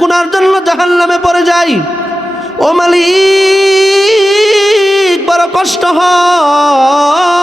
গুনার জন্য জাহান নামে পড়ে যাই। ও মালিক, বড় কষ্ট হয়।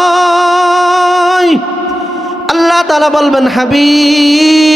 আল্লাহ তালা বলবেন, হাবিব,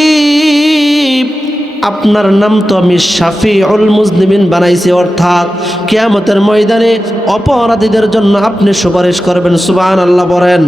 আপনার নাম তো আমি শাফি উল মুজলিমিন বানাইছি, অর্থাৎ কিয়ামতের ময়দানে অপরাধীদের জন্য আপনি সুপারিশ করবেন সুবাহান আল্লাহ বলেন।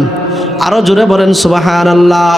আরও জোরে বলেন সুবাহান আল্লাহ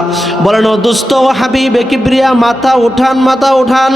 বলেন দুস্থ ও হাবিবে কিবরিয়া, মাথা উঠান মাথা উঠান।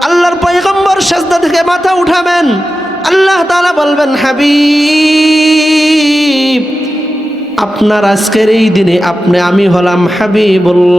আল্লাহর পয়গম্বর সেজদা থেকে মাথা উঠাবেন। আল্লাহ তাআলা বলবেন, হাবিব, আপনার আজকের এই দিনে আপনি, আমি হলাম হাবিবুল্লাহ।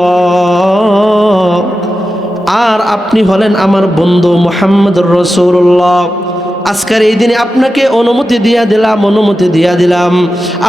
আর আপনি হলেন আমার বন্ধু মোহাম্মদ রসুল্লাহ আজকের এই দিনে আপনাকে অনুমতি দিয়া দিলাম, অনুমতি দিয়া দিলাম।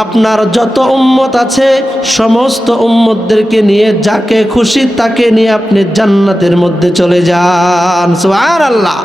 আপনার যত উম্মত আছে, সমস্ত উম্মতদেরকে নিয়ে যাকে খুশি তাকে নিয়ে আপনি জান্নাতের মধ্যে চলে যান। আর আল্লাহ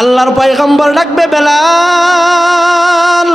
আল্লাহর পয়গম্বর ডাকবে বেলাল।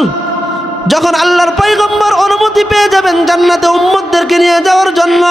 যখন আল্লাহর পৈগম্বর অনুমতি পেয়ে যাবেন জান্নাতে উম্মতদেরকে নিয়ে যাওয়ার জন্য,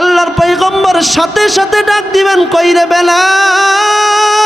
আল্লাহর পৈগম্বর সাথে সাথে ডাক দিবেন, কইরে বেলাল!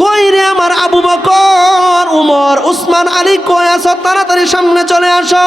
কইরে আমার আবু বকর? উমর, উসমান, আলী কই আছো? তাড়াতাড়ি সামনে চলে আসো।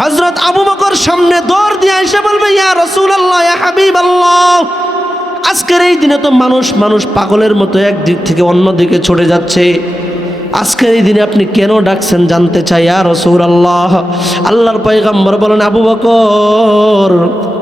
হজরত আবু বকর সামনে দৌড় দিয়ে এসে বলবে, ইয়া রসুল আল্লাহ ইয়া হাবিব আল্লাহ আজকের এই দিনে তো মানুষ মানুষ পাগলের মতো একদিক থেকে অন্য দিকে ছুটে যাচ্ছে। আজকের এই দিনে আপনি কেন ডাকছেন জানতে চাই? আর রসুর আল্লাহ আল্লাহর পয়গাম্বর বলেন, আবু বকর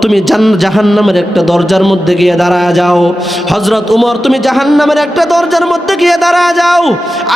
তুমি জান, জাহান্নামের একটা দরজার মধ্যে গিয়ে দাঁড়া যাও। হজরত উমর, তুমি জাহান্নামের একটা দরজার মধ্যে গিয়ে দাঁড়া যাও।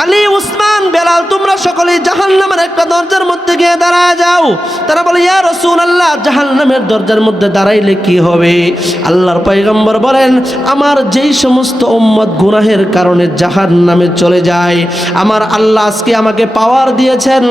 আলী, উসমান, বেলাল, তোমরা সকলেই জাহান্নামের একটা দরজার মধ্যে গিয়ে দাঁড়া যাও। তারা বলে, ইয়া রসুল আল্লাহ জাহান্নামের দরজার মধ্যে দাঁড়াইলে কি হবে? আল্লাহর পয়গম্বর বলেন, আমার যেই সমস্ত উম্মত গুনাহের কারণে জাহান্নামে চলে যায়, আমার আল্লাহ আজকে আমাকে পাওয়ার দিয়েছেন,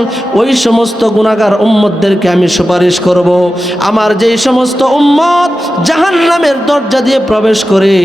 ওই সমস্ত গুণাগার উম্মতদেরকে আমি সুপারিশ করব। আমার যেই সমস্ত উম্মত জাহান্নামের দরজা দিয়ে প্রবেশ করে,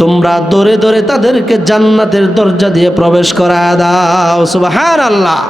তোমরা দরে দরে তাদেরকে জান্নাতের দরজা দিয়ে প্রবেশ করা দাও সুবাহান আল্লাহ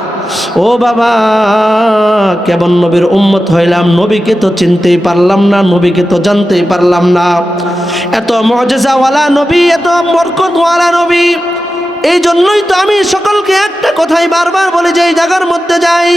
ও বাবা, কেমন নবীর উম্মত হইলাম, নবীকে তো চিনতেই পারলাম না, নবীকে তো জানতেই পারলাম না। এত মজেজাওয়ালা নবী, এত বরকতওয়ালা নবী এই জন্যই তো আমি সকলকে একটা কথাই বারবার বলে যে, এই জায়গার মধ্যে যাই।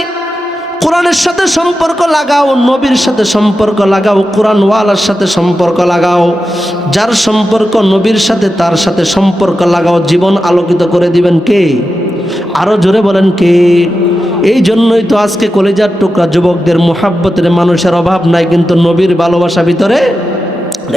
কোরআনের সাথে সম্পর্ক লাগাও, নবীর সাথে সম্পর্ক লাগাও, কোরআনওয়ালার সাথে সম্পর্ক লাগাও। যার সম্পর্ক নবীর সাথে, তার সাথে সম্পর্ক লাগাও। জীবন আলোকিত করে দিবেন কে? আরও জোরে বলেন কে? এই জন্যই তো আজকে কলেজার টুকরা যুবকদের মোহাব্বতের মানুষের অভাব নাই, কিন্তু নবীর ভালোবাসা ভিতরে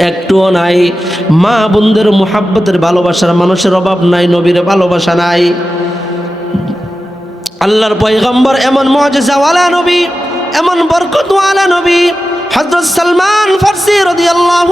একটুও নাই। মা বোনদের মোহাব্বতের ভালোবাসার মানুষের অভাব নাই, নবীর ভালোবাসা নাই। আল্লাহর পয়গম্বর এমন মজেজাওয়ালা নবী, এমন বরকতওয়ালা নবী। হজরত সালমান ফার্সি রদি আল্লাহ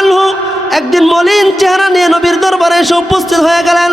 আনহু একদিন মলিন চেহারা নিয়ে নবীর দরবারে এসে উপস্থিত হয়ে গেলেন।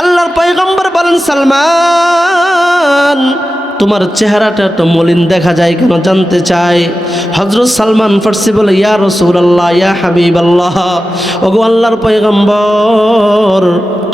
আল্লাহর পয়গম্বর বলেন, সালমান তোমার চেহারাটা তো মলিন দেখা যায় কেন জানতে চাই হজরত সালমান ফার্সি বলে, ইয়া রসুল আল্লাহ ইয়া হাবিব আল্লাহ ওগো আল্লাহর পয়গম্বর,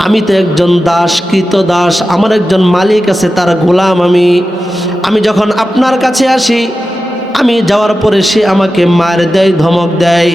আমি তো একজন দাস কৃত দাস, আমার একজন মালিক আছে, তার গোলাম আমি। আমি যখন আপনার কাছে আসি, আমি যাওয়ার পরে সে আমাকে মার দেয়, ধমক দেয়।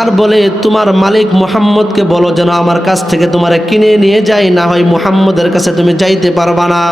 আর বলে, তোমার মালিক মোহাম্মদকে বলো যেন আমার কাছ থেকে তোমার কিনে নিয়ে যাই না হয় মোহাম্মদের কাছে তুমি যাইতে পারবা না।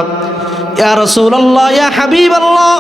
ইয়া রসুল্লাহ ইয়া হাবিব আল্লাহ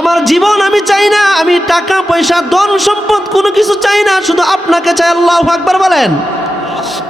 আমার জীবন আমি চাই না, আমি টাকা, পয়সা, ধন, সম্পদ কোনো কিছু চাই না, শুধু আপনাকে চাই আল্লাহ আকবার বলেন।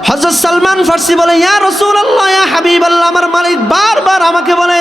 হজরত সালমান ফার্সি বলে, ইয়া রসুল আল্লাহ ইয়া হাবিব আল্লাহ আমার মালিক বারবার আমাকে বলে,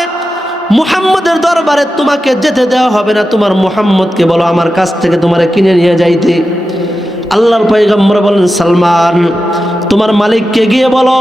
মুহাম্মদের দরবারে তোমাকে যেতে দেওয়া হবে না, তোমার মুহাম্মদকে বলো, আমার কাছ থেকে তোমারে কিনে নিয়ে যাইতে। আল্লাহর পয়গম্বর বলেন, সালমান, তোমার মালিককে গিয়ে বলো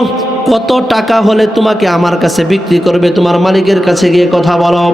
কত টাকা হলে তোমাকে আমার কাছে বিক্রি করবে? তোমার মালিকের কাছে গিয়ে কথা বলো।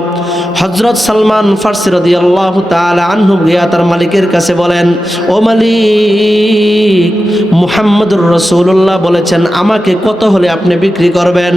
হজরত সালমান ফার্সি রদি আল্লাহ তালা আনহু গিয়া তার মালিকের কাছে বলেন, ও মালিক, মুহাম্মদুর রসুল্লাহ বলেছেন, আমাকে কত হলে আপনি বিক্রি করবেন?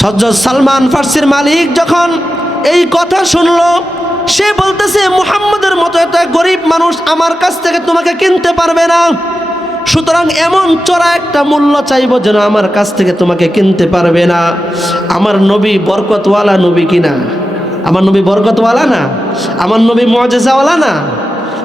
সজ্জদ সালমান ফার্সির মালিক যখন এই কথা শুনলো, সে বলতেছে, মুহাম্মদের মতো একটা গরিব মানুষ আমার কাছ থেকে তোমাকে কিনতে পারবে না। সুতরাং এমন চড়া একটা মূল্য চাইব যেন আমার কাছ থেকে তোমাকে কিনতে পারবে না। আমার নবী বরকতওয়ালা নবী কিনা আমার নবী বরকতওয়ালা না? আমার নবী মজেজাওয়ালা না?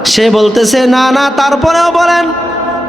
সে বলতেছে, না না। তারপরেও বলেন,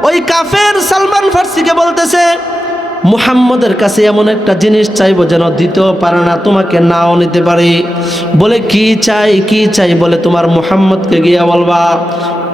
ওই কাফের সালমান ফার্সিকে বলতেছে মুহাম্মদের কাছে এমন একটা জিনিস চাইব যেন দিতেও পারে না, তোমাকে নাও নিতে পারে। বলে, কি চাই কি চাই? বলে, তোমার মুহাম্মদকে গিয়া বলবা,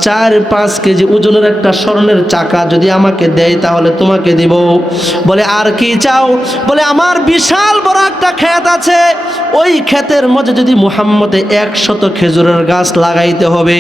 চার পাঁচ কেজি ওজনের একটা স্বর্ণের চাকা যদি আমাকে দেয় তাহলে তোমাকে দিব। বলে, আর কি চাও? বলে, আমার বিশাল বড় একটা ক্ষেত আছে, ওই ক্ষেতের মধ্যে যদি মুহাম্মদে একশত খেজুরের গাছ লাগাইতে হবে,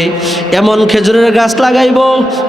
এমন খেজুরের গাছ লাগাইব,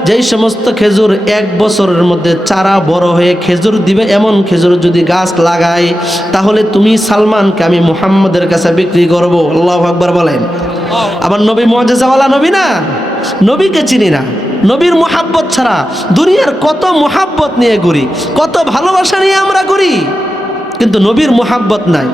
যেই সমস্ত খেজুর এক বছরের মধ্যে চারা বড় হয়ে খেজুর দিবে এমন খেজুর যদি গাছ লাগাই, তাহলে তুমি সালমানকে আমি মুহাম্মদের কাছে বিক্রি করব। আল্লাহ আকবর বলেন। আবার নবী মজাজাওয়ালা নবী না? নবীকে চিনি না। নবীর মোহাব্বত ছাড়া দুনিয়ার কত মোহাব্বত নিয়ে ঘুরি, কত ভালোবাসা নিয়ে আমরা ঘুরি, কিন্তু নবীর মোহাব্বত নাই।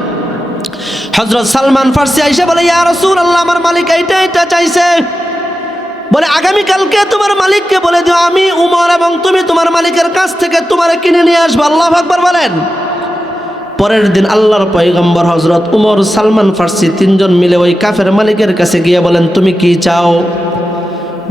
হজরত সালমান ফার্সি আইসে বলে, ইয়া রসুল আল্লাহ আমার মালিক এইটা এটা চাইছে। আগামীকালকে তোমার মালিককে বলে দিও, আমি উমর এবং তুমি তোমার মালিকের কাছ থেকে তোমার কিনে নিয়ে আসব। আল্লাহ আকবর বলেন। পরের দিন আল্লাহর পয়গম্বর হজরত উমর সালমান ফার্সি তিনজন মিলে ওই কাফের মালিকের কাছে গিয়ে বলেন, তুমি কি চাও?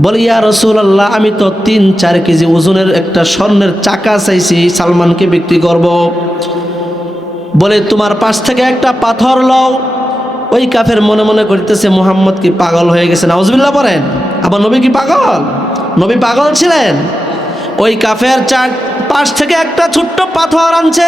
বলে, ইয়া রসুল আল্লাহ আমি তো তিন চার কেজি ওজনের একটা স্বর্ণের চাকা চাইছি, সালমানকে বিক্রি করব। বলে, তোমার পাশ থেকে একটা পাথর লও। ওই কাফের মনে মনে করতেছে, মোহাম্মদ কি পাগল হয়ে গেছে? নাউজবিল্লা পড়েন আবার নবী কি পাগল? নবী পাগল ছিলেন? ওই কাফের চার পাশ থেকে একটা ছোট্ট পাথর আনছে।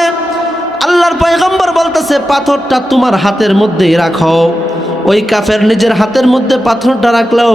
আল্লাহর পয়গম্বর বলতেছে, পাথরটা তোমার হাতের মধ্যেই রাখো। ওই কাফের নিজের হাতের মধ্যে পাথরটা রাখলেও,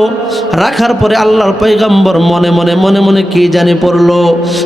রাখার পরে আল্লাহর পয়গম্বর মনে মনে মনে মনে কি জানি পড়ল।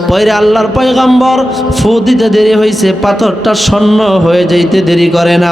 পরে আল্লাহর পয়গম্বর, ফু দিতে দেরি হয়েছে পাথরটা স্বর্ণ হয়ে যাইতে দেরি করে না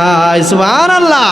আল্লাহ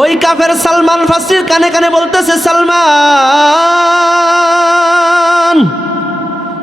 ওই কাফের সালমান ফাসির কানে কানে বলতেছে, সালমান,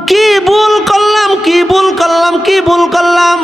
কি ভুল করলাম, কি ভুল করলাম, কি ভুল করলাম?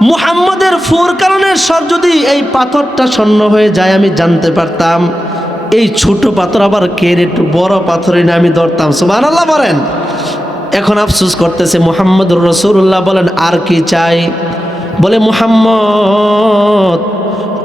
মুহাম্মদের ফুর কারণে সর যদি এই পাথরটা স্বর্ণ হয়ে যায়, আমি জানতে পারতাম। এই ছোট পাথর আবার কে একটু বড় পাথরই না আমি ধরতাম। সুবাহ আল্লাহ বলেন। এখন আফসুস করতেছে মোহাম্মদ রসুল্লাহ বলেন, আর কি চাই? বলে, মুহাম্মদ,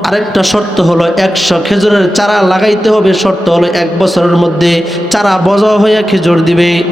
আরেকটা শর্ত হলো, একশো খেজুরের চারা লাগাইতে হবে। শর্ত হলো, এক বছরের মধ্যে চারা বজা হয়ে খেজুর দিবে।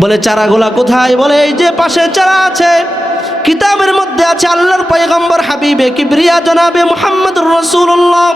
বলে, চারাগুলা কোথায়? বলে, এই যে পাশে চারা আছে। কিতাবের মধ্যে আছে আল্লাহর পয়গম্বর হাবিবে কিবরিয়া জনাবে মুহাম্মদ রসুল্লাহ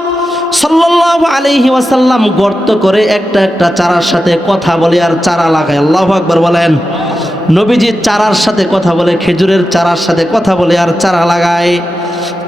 সাল্লাল্লাহু আলাইহি ওয়াসাল্লাম গর্ত করে একটা একটা চারার সাথে কথা বলে আর চারা লাগায়। আল্লাহ আকবর বলেন। নবীজি চারার সাথে কথা বলে, খেজুরের চারার সাথে কথা বলে আর চারা লাগায়।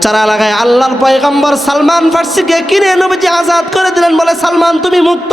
চারা লাগায়। আল্লাহর পয়গম্বর সালমান ফার্সিকে কিনে নবীজি আজাদ করে দিলেন। বলে, সালমান, তুমি মুক্ত।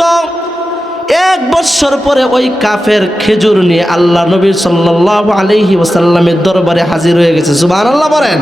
এক বৎসর পরে ওই কাফের খেজুর নিয়ে আল্লাহ নবী সাল্লাহ আলহি ওসাল্লামের দরবারে হাজির হয়ে গেছে। সুবাহ আল্লাহ বলেন।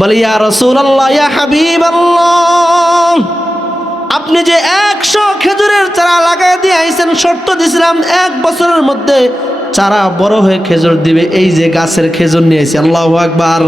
বলে, ইয়া রসুল আল্লাহ ইয়া হাবিব আল্লাহ আপনি যে একশো খেজুরের চারা লাগাই দিয়ে আইসেন শর্ত দিছিলাম এক বছরের মধ্যে চারা বড় হয়ে খেজুর দিবে, এই যে গাছের খেজুর নিয়েছি আল্লাহ আকবার।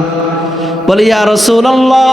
বলে, ইয়া রসুল আল্লাহ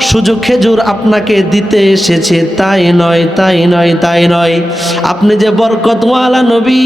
শুধু খেজুর আপনাকে দিতে এসেছে। তাই নয় তাই নয় তাই নয়। আপনি যে বরকতওয়ালা নবী,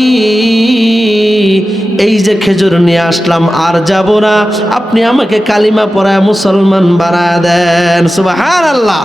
এই যে খেজুর নিয়ে আসলাম, আর যাব না। আপনি আমাকে কালিমা পড়ায় মুসলমান বানায় দেন। সুবাহান আল্লাহ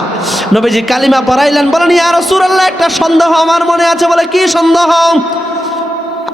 নবীজি কালিমা পড়াইলেন, বলেন, ইয়া রাসূলুল্লাহ, একটা সন্দেহ আমার মনে আছে। বলে, কি সন্দেহ?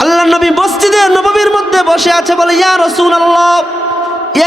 আল্লাহ নবী মসজিদে, নববীর মধ্যে বসে আছে, বলে, ইয়া রাসূলুল্লাহ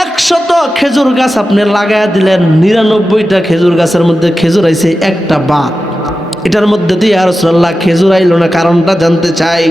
একশত খেজুর গাছ আপনি লাগাই দিলেন, নিরানব্বইটা খেজুর গাছের মধ্যে খেজুর আইছে একটা বাদ এটার মধ্যে দিয়ে রসুল্লাহ খেজুর আইল না, কারণটা জানতে চাই।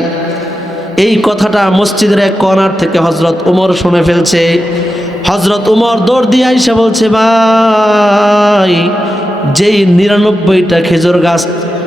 এই কথাটা মসজিদের এক কর্নার থেকে হজরত উমর শুনে ফেলছে। হজরত উমর দৌড় দিয়ে আইসা বলছে, ভাই, যেই নিরানব্বইটা খেজুর গাছ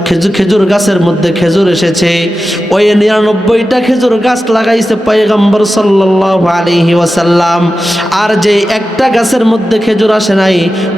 খেজুর খেজুর গাছের মধ্যে খেজুর এসেছে। ওই নিরানব্বইটা খেজুর গাছ লাগাইছে পয়গম্বর সাল্লাহ আলহি ওয়াসাল্লাম। আর যে একটা গাছের মধ্যে খেজুর আসে নাই,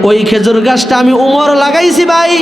ওই খেজুর গাছটা আমি উমর লাগাইছি ভাই।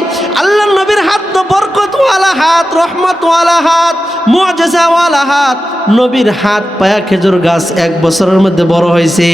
আল্লাহ নবীর হাত তো বরকতওয়ালা হাত, রহমতওয়ালা হাত মুআজিজাওয়ালা হাত। নবীর হাত পায়া খেজুর গাছ এক বছরের মধ্যে বড় হয়েছে।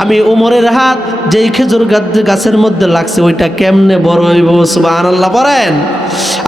আমি উমরের হাত যেই খেজুর গাছের মধ্যে লাগছে, ওইটা কেমনে বড় হইব সুবহানাল্লাহ বলেন।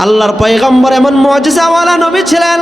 আল্লাহর পয়গম্বর এমন মজিজাওয়ালা নবী ছিলেন,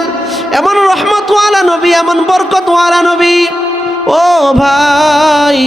এমন রহমতওয়ালা নবী, এমন বরকতওয়ালা নবী। ও ভাই,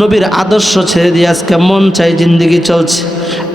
নবীর আদর্শ ছেড়ে দিয়ে আজকে মন চাই জিন্দিগি চলছে।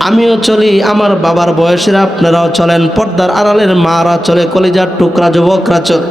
আমিও চলি, আমার বাবার বয়সের আপনারাও চলেন, পর্দার আড়ালের মারা চলে, কলিজার টুকরা, যুবকরা চলে।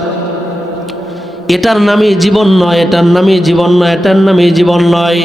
এটার নামই জীবন নয়, এটার নামই জীবন নয়, এটার নামই জীবন নয়।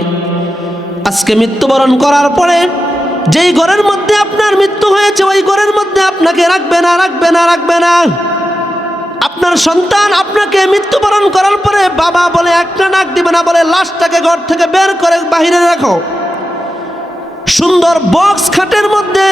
আজকে মৃত্যুবরণ করার পরে যেই ঘরের মধ্যে আপনার মৃত্যু হয়েছে, ওই ঘরের মধ্যে আপনাকে রাখবে না রাখবে না রাখবে না। আপনার সন্তান আপনাকে মৃত্যুবরণ করার পরে বাবা বলে একটা নাক দিবে না, বলে লাশটাকে ঘর থেকে বের করে বাহিরে রাখো। সুন্দর বক্স খাটের মধ্যে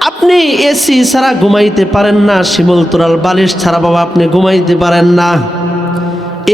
আপনি এসি ছাড়া ঘুমাইতে পারেন না, শিমুল তোরাল বালিশ ছাড়া বাবা আপনি ঘুমাইতে পারেন না।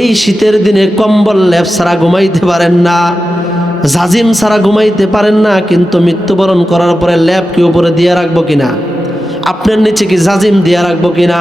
এই শীতের দিনে কম্বল ল্যাপ ছাড়া ঘুমাইতে পারেন না জাজিম ছাড়া ঘুমাইতে পারেন না, কিন্তু মৃত্যুবরণ করার পরে ল্যাব কি উপরে দিয়ে রাখব কিনা? আপনার নিচে কি জাজিম দিয়া রাখব কিনা?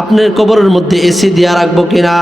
আপনার কবরের মধ্যে এসি দিয়া রাখব কিনা?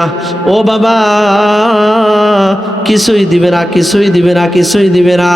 ও বাবা! কিছুই দিবে না, কিছুই দিবে না, কিছুই দিবে না।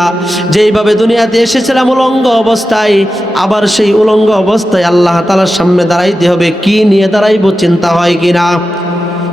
যেইভাবে দুনিয়াতে এসেছিলাম উলঙ্গ অবস্থায়, আবার সেই উলঙ্গ অবস্থায় আল্লাহ তালার সামনে দাঁড়াইতে হবে। কি নিয়ে দাঁড়াইব, চিন্তা হয় কিনা?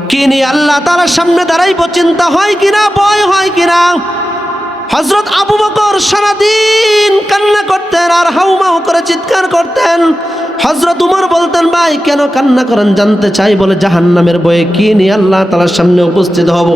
কি নিয়ে আল্লাহ তালার সামনে দাঁড়াইবো, চিন্তা হয় কিনা, ভয় হয় কিনা? হজরত আবু বকর সারাদিন কান্না করতেন আর হাউমাউ করে চিৎকার করতেন। হজরত উমর বলতেন, ভাই, কেন কান্না করেন? জানতে চাই বলে জাহান্নামের বয়ে কি নিয়ে আল্লাহ তালার সামনে উপস্থিত হব?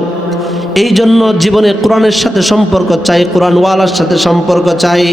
এই জন্য জীবনে কোরআনের সাথে সম্পর্ক চাই কোরআন ওয়ালার সাথে সম্পর্ক চাই,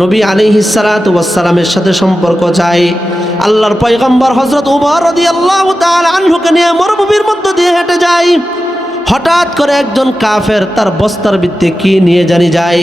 নবী আলী হিসালাতামের সাথে সম্পর্ক চাই। আল্লাহর পয়গম্বর হজরত উমর রদি আল্লাহ আনহুকে নিয়ে মরুভূমির মধ্য দিয়ে হেঁটে যায় হঠাৎ করে একজন কাফের তার বস্তার ভিত্তি কি নিয়ে জানি যায়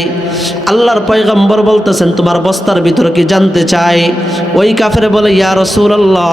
আল্লাহর পয়গম্বর বলতেছেন, তোমার বস্তার ভিতরে কি জানতে চাই? ওই কাফের বলে, ইয়া রসুল্লাহ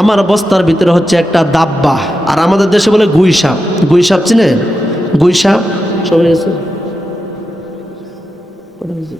আমার বস্তার ভিতরে হচ্ছে একটা দাব্বা। আর আমাদের দেশে বলে গুইসাপ গুইসাপ গুই চিনেন? গুই সাপ সবাই আছে কটা বাজে?